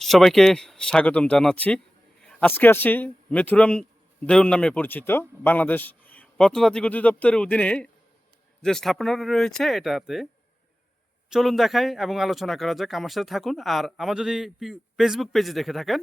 সবাইকে স্বাগতম জানাচ্ছি। আজকে আসি মিথুরাম দেউর নামে পরিচিত বাংলাদেশ প্রত্নতাত্ত্বিক অধিদপ্তরের অধীনে যে স্থাপনাটা রয়েছে এটাতে চলুন দেখাই এবং আলোচনা করা যাক। আমার সাথে থাকুন আর আমার যদি ফেসবুক পেজে দেখে থাকেন,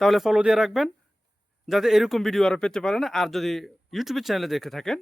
তাহলে ফলো দিয়ে রাখবেন, যাতে এরকম ভিডিও আরও পেতে পারেন। আর যদি ইউটিউব চ্যানেলে দেখে থাকেন,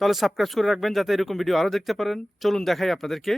তাহলে সাবস্ক্রাইব করে রাখবেন, যাতে এরকম ভিডিও আরও দেখতে পারেন। চলুন দেখাই আপনাদেরকে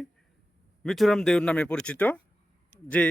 মিথুরাম দেউর নামে পরিচিত যে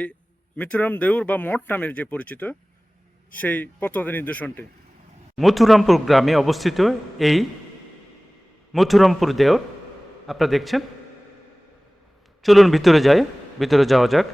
মিথুরাম দেউর বা মঠ নামে যে পরিচিত, সেই পথতে নির্দেশনটি মথুরামপুর গ্রামে অবস্থিত এই মথুরামপুর দেওর আপনারা দেখছেন? চলুন ভিতরে যাই, ভিতরে যাওয়া যাক।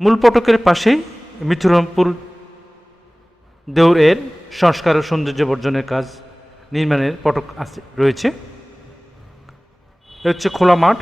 মূল পটকের পাশেই মিথুরামপুর দেউর এর সংস্কার ও সৌন্দর্য বর্জনের কাজ নির্মাণের পটক আছে, রয়েছে। হচ্ছে খোলা মাঠ।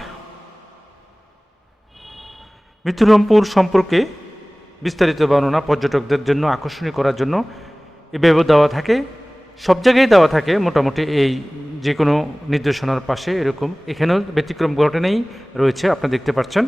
মিথুরামপুর সম্পর্কে বিস্তারিত বর্ণনা পর্যটকদের জন্য আকর্ষণীয় করার জন্য এভাবে দেওয়া থাকে। সব জায়গায় দেওয়া থাকে মোটামুটি এই যে কোনো নির্দেশনার পাশে এরকম। এখানেও ব্যতিক্রম ঘটনাই রয়েছে আপনারা দেখতে পাচ্ছেন।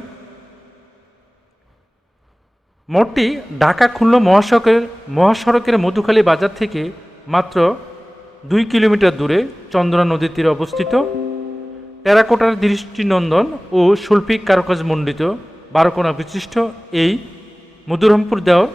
মোড়টি ঢাকা খুলনা মহাসড়কের মহাসড়কের মধুখালী বাজার থেকে মাত্র দুই কিলোমিটার দূরে চন্দ্রা নদীর তীরে অবস্থিত। টেরাকোটার দৃষ্টিনন্দন ও শৈল্পিক কারুকাজ মণ্ডিত বারোকোনা বিশিষ্ট এই মধুরমপুর দেওয়ার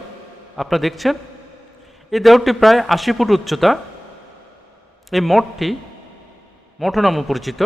আপনারা দেখছেন? এই দেওয়ারটি প্রায় আশি ফুট উচ্চতা। এই মঠটি মঠ নামে পরিচিত।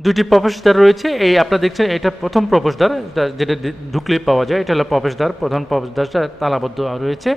দুইটি প্রবেশদ্বার রয়েছে। এই আপনারা দেখছেন, এটা প্রথম প্রবেশদ্বার যেটা ঢুকলেই পাওয়া যায়। এটা হলো প্রবেশদ্বার, প্রধান প্রবেশদ্বারটা তালাবদ্ধ রয়েছে।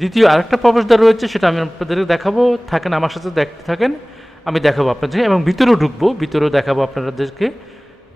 দ্বিতীয় আরেকটা প্রবেশদ্বার রয়েছে, সেটা আমি আপনাদের দেখাবো। থাকেন, আমার সাথে দেখতে থাকেন, আমি দেখাবো আপনাদের এবং ভিতরেও ঢুকবো, ভিতরেও দেখাবো আপনাদেরকে।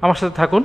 আমার সাথে থাকুন।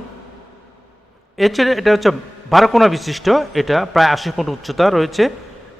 এছাড়া এটা হচ্ছে বারোকোনা বিশিষ্ট, এটা প্রায় আশি ফুট উচ্চতা রয়েছে,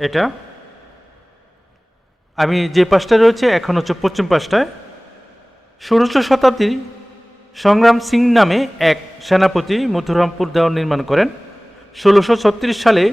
এটা। আমি যে পাশটা রয়েছে, এখন হচ্ছে পশ্চিম পাশটায়। ষোড়শ শতাব্দীর সংগ্রাম সিং নামে এক সেনাপতি মথুরামপুর দেওয়ার নির্মাণ করেন। ষোলোশো ছত্রিশ সালে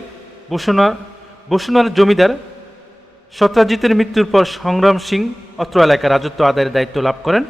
বসুনা, বসুনার জমিদার সত্রাজিতের মৃত্যুর পর সংগ্রাম সিং অত্র এলাকায় রাজত্ব আদায়ের দায়িত্ব লাভ করেন।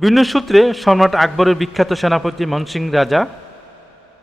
বিভিন্ন সূত্রে সম্রাট আকবরের বিখ্যাত সেনাপতি মনসিং রাজা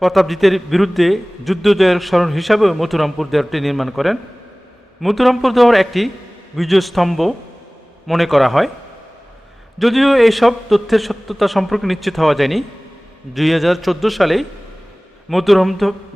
প্রতাপজিতের বিরুদ্ধে যুদ্ধ জয়ের স্মরণ হিসাবেও মথুরামপুর দেওয়ারটি নির্মাণ করেন। মথুরামপুর দেওয়ার একটি বিজয়স্তম্ভ মনে করা হয়। যদিও এইসব তথ্যের সত্যতা সম্পর্কে নিশ্চিত হওয়া যায়নি। দুই হাজার চোদ্দ সালে মধুরম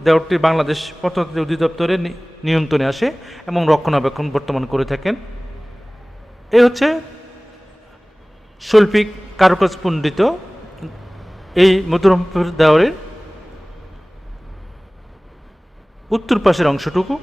দেওয়ারটি বাংলাদেশ প্রত্নতত্ত্ব অধিদপ্তরের নিয়ন্ত্রণে আসে এবং রক্ষণাবেক্ষণ বর্তমান করে থাকেন। এ হচ্ছে শৈল্পিক কারুকাজ পণ্ডিত এই মধুরমপুর দেওয়ারের উত্তর পাশের অংশটুকু।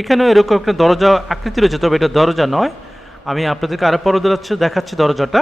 এখানেও এরকম একটা দরজা আকৃতি রয়েছে, তবে এটা দরজা নয়। আমি আপনাদেরকে আরও পরে দেখাচ্ছি দেখাচ্ছি দরজাটা।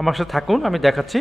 আমার সাথে থাকুন, আমি দেখাচ্ছি।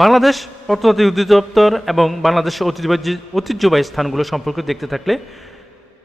বাংলাদেশ প্রত্নতাত্ত্বিক অধিদপ্তর এবং বাংলাদেশের ঐতিহ্যবাহী ঐতিহ্যবাহী স্থানগুলো সম্পর্কে দেখতে থাকলে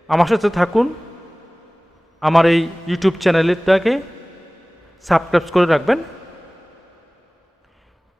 আমার সাথে থাকুন। আমার এই ইউটিউব চ্যানেলটাকে সাবস্ক্রাইব করে রাখবেন।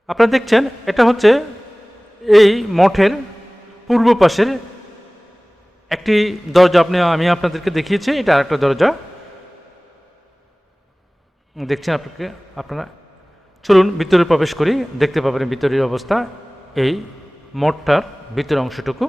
আপনারা দেখছেন, এটা হচ্ছে এই মঠের পূর্ব পাশের একটি দরজা। আপনি, আমি আপনাদেরকে দেখিয়েছি, এটা আরেকটা দরজা। দেখছেন আপনাকে, আপনারা চলুন, ভিতরে প্রবেশ করি। দেখতে পাবেন ভিতরের অবস্থা, এই মঠটার ভিতরের অংশটুকু।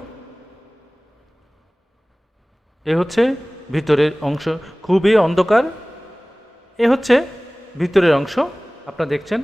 এ হচ্ছে ভিতরের অংশ খুবই অন্ধকার। এ হচ্ছে ভিতরের অংশ, আপনারা দেখছেন।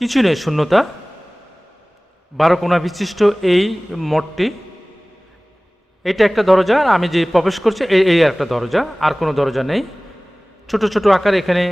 কিছু নেই শূন্যতা। বারো কোণা বিশিষ্ট এই মঠটি, এটা একটা দরজা, আর আমি যে প্রবেশ করছি এই এই একটা দরজা, আর কোনো দরজা নেই। ছোট ছোট আকার এখানে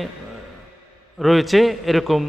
রয়েছে এরকম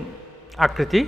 আকৃতি।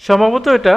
সম্ভবত এটা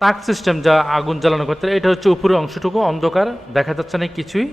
তাক সিস্টেম যা আগুন জ্বালানো করতে এটা হচ্ছে উপরের অংশটুকু, অন্ধকার, দেখা যাচ্ছে না কিছুই।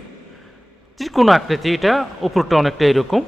ত্রিকোণ আকৃতি, এটা উপরটা অনেকটা এরকম।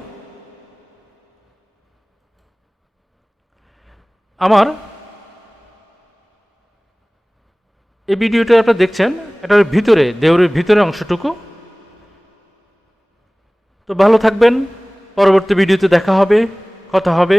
আমার এই ভিডিওটা আপনারা দেখছেন, এটার ভিতরে, দেউরের ভিতরে অংশটুকু। তো ভালো থাকবেন, পরবর্তী ভিডিওতে দেখা হবে, কথা হবে।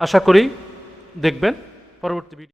আশা করি দেখবেন। পরবর্তী ভিডিও